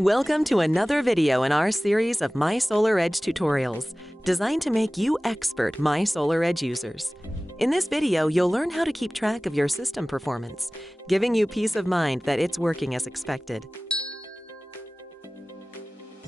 Welcome to another video in our series of My SolarEdge tutorials, designed to make you expert My SolarEdge users. In this video, you'll learn how to keep track of your system performance, giving you peace of mind that it's working as expected.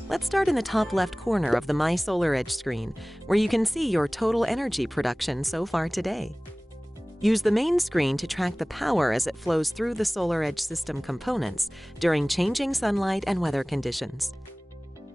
Let's start in the top left corner of the My SolarEdge screen, where you can see your total energy production so far today. Use the main screen to track the power as it flows through the SolarEdge system components during changing sunlight and weather conditions.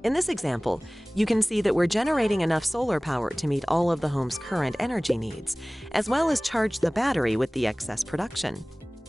In this example, you can see that we're generating enough solar power to meet all of the home's current energy needs, as well as charge the battery with the excess production.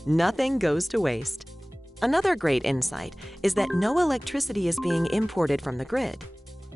Nothing goes to waste. Another great insight is that no electricity is being imported from the grid.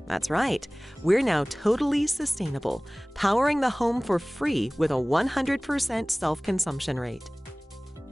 That's right, we're now totally sustainable, powering the home for free with a 100% self consumption rate.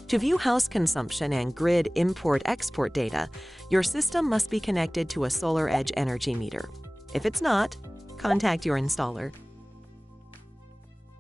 To view house consumption and grid import export data, your system must be connected to a SolarEdge energy meter. If it's not, contact your installer.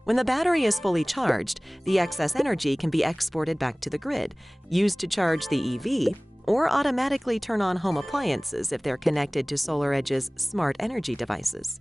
When the battery is fully charged, the excess energy can be exported back to the grid, used to charge the EV, or automatically turn on home appliances if they're connected to SolarEdge's smart energy devices.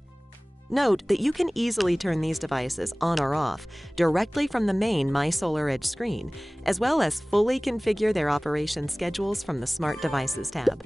Note that you can easily turn these devices on or off directly from the main My SolarEdge screen, as well as fully configure their operation schedules from the Smart Devices tab.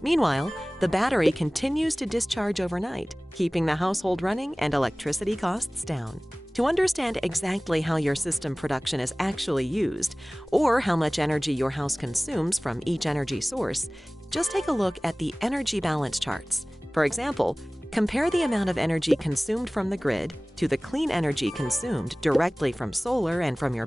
Meanwhile, the battery continues to discharge overnight, keeping the household running and electricity costs down. To understand exactly how your system production is actually used, or how much energy your house consumes from each energy source, just take a look at the energy balance charts. For example, compare the amount of energy consumed from the grid to the clean energy consumed directly from solar and from your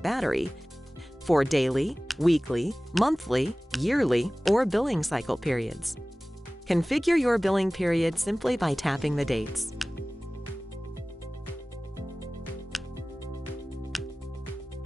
battery for daily, weekly, monthly, yearly, or billing cycle periods. Configure your billing period simply by tapping the dates.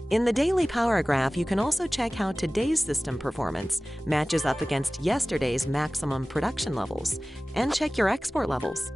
In the daily power graph, you can also check how today's system performance matches up against yesterday's maximum production levels, and check your export levels.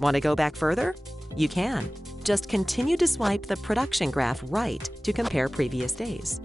Want to go back further? You can. Just continue to swipe the production graph right to compare previous days.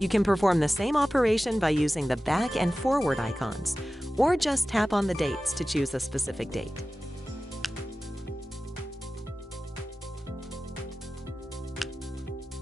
You can perform the same operation by using the back and forward icons, or just tap on the dates to choose a specific date.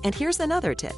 And here's another tip.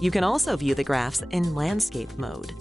You can also view the graphs in landscape mode.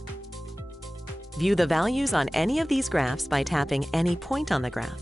View the values on any of these graphs by tapping any point on the graph.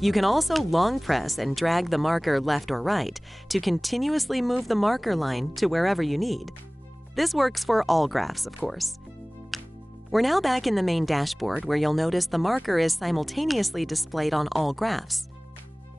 You can also long press and drag the marker left or right to continuously move the marker line to wherever you need. This works for all graphs, of course. We're now back in the main dashboard where you'll notice the marker is simultaneously displayed on all graphs.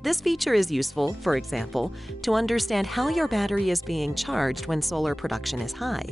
This feature is useful, for example, to understand how your battery is being charged when solar production is high,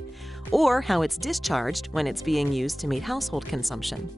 or how it's discharged when it's being used to meet household consumption.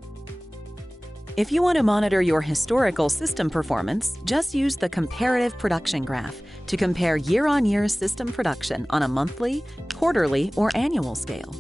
If you want to monitor your historical system performance, just use the Comparative Production Graph to compare year-on-year system production on a monthly, quarterly, or annual scale.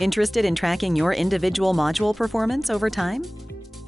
Interested in tracking your individual module performance over time?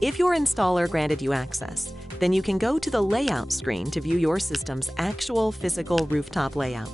If your installer granted you access, then you can go to the Layout screen to view your system's actual physical rooftop layout.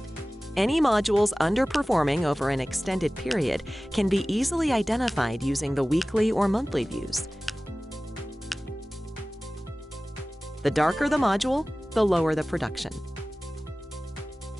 Any modules underperforming over an extended period can be easily identified using the weekly or monthly views. The darker the module, the lower the production.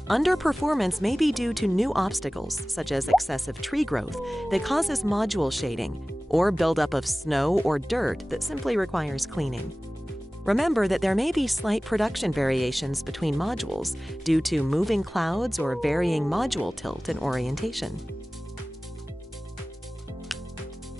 Underperformance may be due to new obstacles, such as excessive tree growth that causes module shading, or buildup of snow or dirt that simply requires cleaning. Remember that there may be slight production variations between modules due to moving clouds or varying module tilt and orientation.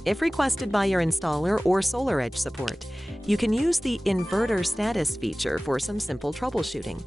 If requested by your installer or SolarEdge support, you can use the Inverter Status feature for some simple troubleshooting.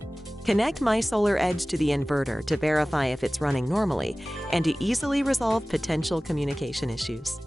Connect My SolarEdge to the inverter to verify if it's running normally and to easily resolve potential communication issues.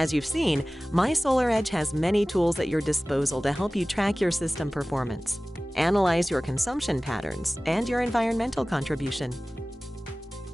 As you've seen, My SolarEdge has many tools at your disposal to help you track your system performance, analyze your consumption patterns, and your environmental contribution.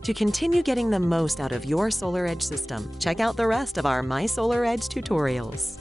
To continue getting the most out of your SolarEdge system, check out the rest of our My SolarEdge tutorials.